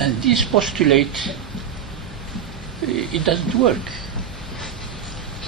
and this postulate, eh, it doesn't work.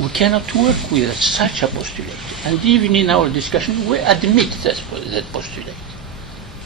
We cannot work with such a postulate, and even in our discussion, we admit that, that postulate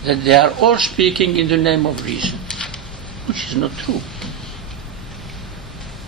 that they are all speaking in the name of reason, which is not true.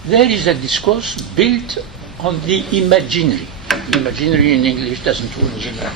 There is a discourse built on the imaginary. Imaginary in English doesn't work general.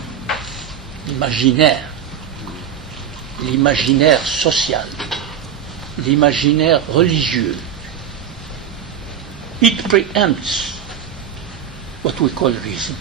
Imaginaire. L'imaginaire social. L'imaginaire religieux. It preempts what we call reason.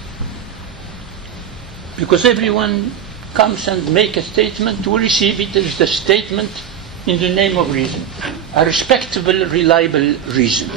Because everyone comes and make a statement, we receive it as the statement in the name of reason, a respectable, reliable reason,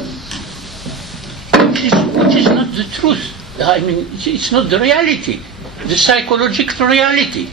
which is, which is not the truth. I mean, it's- not the reality, the psychological reality.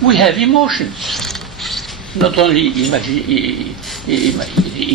We have emotions. Not only imagi-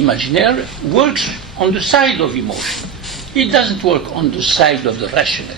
imaginary works on the side of emotion. It doesn't work on the side of the rational.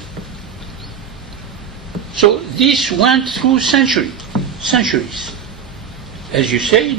So this went through centuries, centuries. As you say,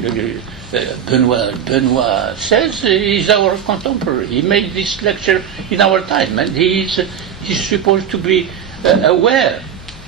Benoit, Benoit says he's our contemporary. He made this lecture in our time, and he is, uh, he's supposed to be uh, aware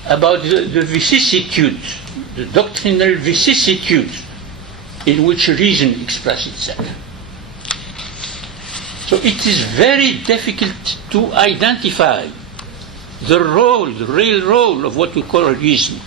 about the, the vicissitudes, the doctrinal vicissitudes in which reason expresses itself. So it is very difficult to identify the role, the real role of what we call reason.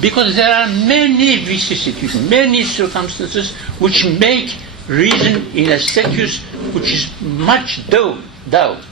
Because there are many vicissitudes, many circumstances which make reason in a status which is much down, down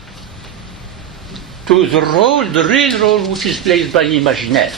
to the role, the real role which is played by the imaginaire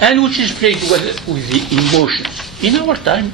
and which is played with, with the emotions. In our time,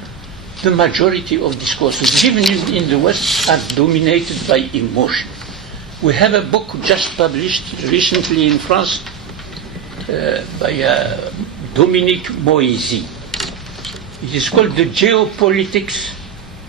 the majority of discourses, even in, in the West, are dominated by emotion. We have a book just published recently in France uh, by uh, Dominique Moïsi. It is called The Geopolitics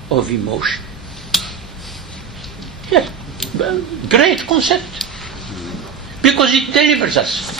of Emotion. Yes, great concept. Because it delivers us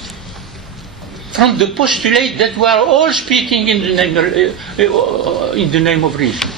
from the postulate that we are all speaking in the name, uh, uh, in the name of reason.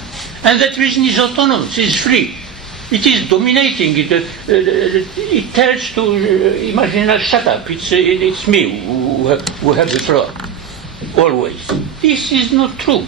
And that reason is autonomous, is free. It is dominating. It, uh, uh, it tells to uh, imagine, shut up, it's, uh, it's me who who have the floor. Always. This is not true.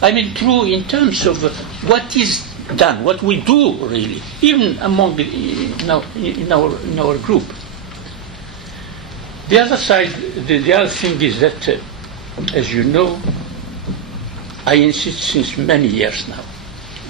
I mean, true in terms of what is done, what we do really, even among the, in, our, in, our, in our group. The other side, the, the other thing is that, uh, as you know, I insist since many years now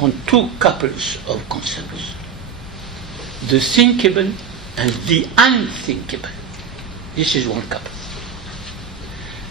on two couples of concepts the thinkable and the unthinkable. This is one couple.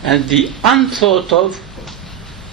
And the unthought of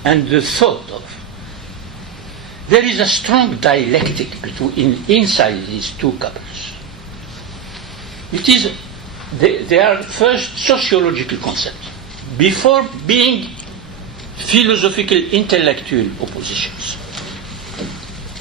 and the thought of. There is a strong dialectic between inside these two couples. It is they, they are first sociological concepts before being philosophical intellectual oppositions.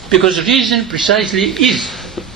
Because reason precisely is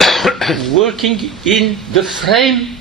working in the frame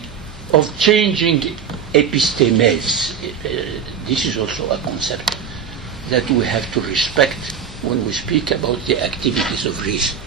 of changing epistemes. Uh, this is also a concept that we have to respect when we speak about the activities of reason.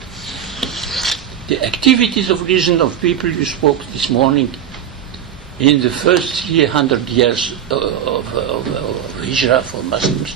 The activities of reason of people you spoke this morning in the first 300 years of, of, of, for Muslims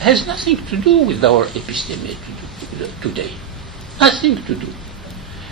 has nothing to do with our episteme today. Nothing to do.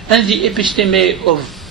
And the episteme of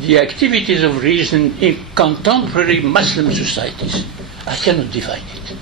the activities of reason in contemporary Muslim societies, I cannot define it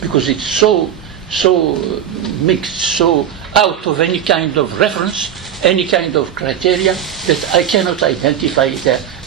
because it's so so uh, mixed, so out of any kind of reference, any kind of criteria that I cannot identify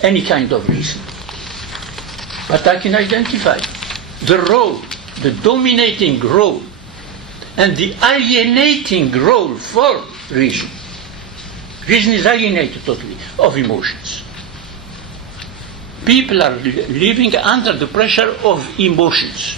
any kind of reason. But I can identify the role, the dominating role, and the alienating role for reason. Reason is alienated totally of emotions. People are li- living under the pressure of emotions.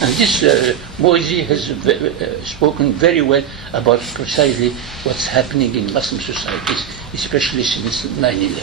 And this, uh, Moïsi has uh, spoken very well about precisely what's happening in Muslim societies, especially since 9 11.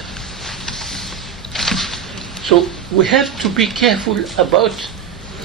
So we have to be careful about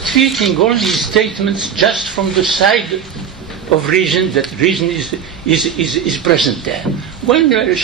treating all these statements just from the side of reason, that reason is, is, is, is present there. When uh, uh,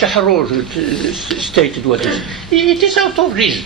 stated what is, it is out of reason.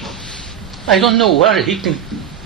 I don't know where he can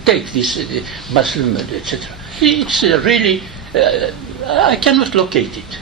take this uh, Muslim, uh, etc. It's uh, really, uh, I cannot locate it.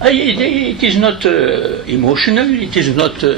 I, it, it is not emotional, it is not, how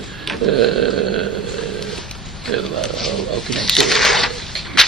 can I say,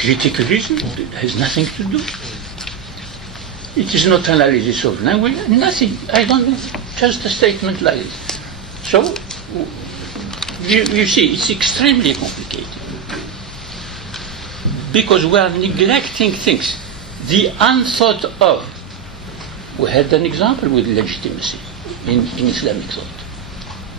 critical reason, it has nothing to do. It is not analysis of language, nothing. I don't know, just a statement like this. So, you, you see, it's extremely complicated because we are neglecting things. The unthought of. We had an example with legitimacy in, in Islamic thought.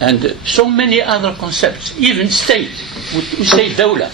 And so many other concepts, even state, we, we say dawla.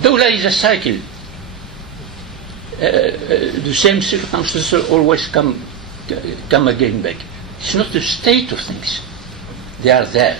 Dawla is a cycle. Uh, uh, the same circumstances always come, come again back. It's not the state of things. They are there.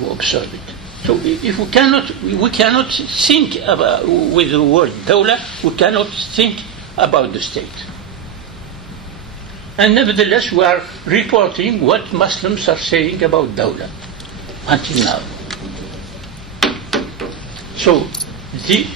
We observe it. So if we cannot, we cannot think about, with the word dawla, we cannot think about the state. And nevertheless, we are reporting what Muslims are saying about dawla until now. So the,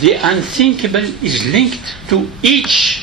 the unthinkable is linked to each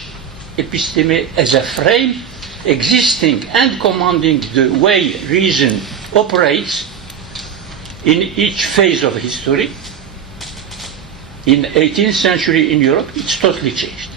episteme as a frame existing and commanding the way reason operates in each phase of history. In 18th century in Europe, it's totally changed.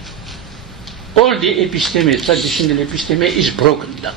All the episteme, traditional episteme, is broken down.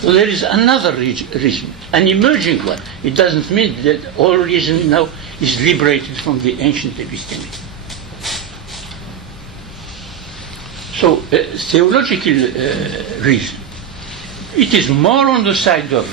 So there is another reason, an emerging one. It doesn't mean that all reason now is liberated from the ancient episteme. So uh, theological uh, reason, it is more on the side of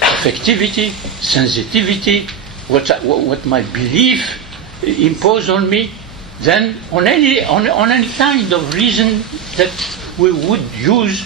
affectivity, sensitivity, what, what my belief impose on me, than on any, on, on any kind of reason that we would use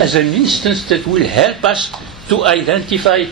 as an instance that will help us to identify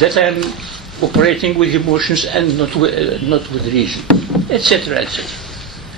that I am operating with emotions and not with, uh, not with reason, etc., etc.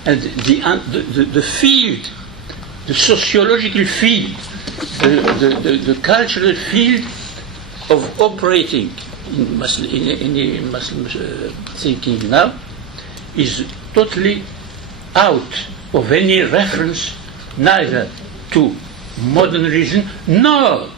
And the, the, the, the field, the sociological field, the, the, the, cultural field of operating in Muslim, in, in Muslim uh, thinking now is totally out of any reference neither to modern reason nor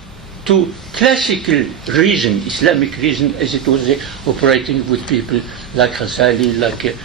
to classical reason, Islamic reason, as it was uh, operating with people like Ghazali, like, uh,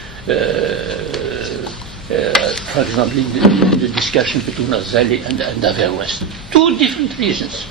uh, for example, the, the, discussion between Ghazali and, and Averroes. Two different reasons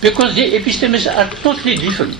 because the epistemes are totally different,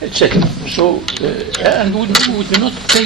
etc. So, uh, and we do not pay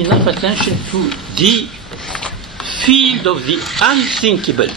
enough attention to the field of the unthinkable.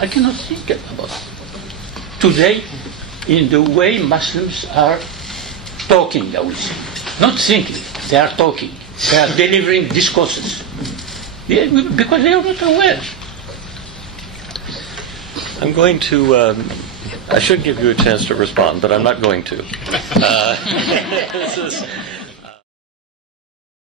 I cannot think about it. Today, in the way Muslims are talking, I would say. Not thinking, they are talking. They are delivering discourses. because they are not aware. I'm going to. Um, I should give you a chance to respond, but I'm not going to. Uh,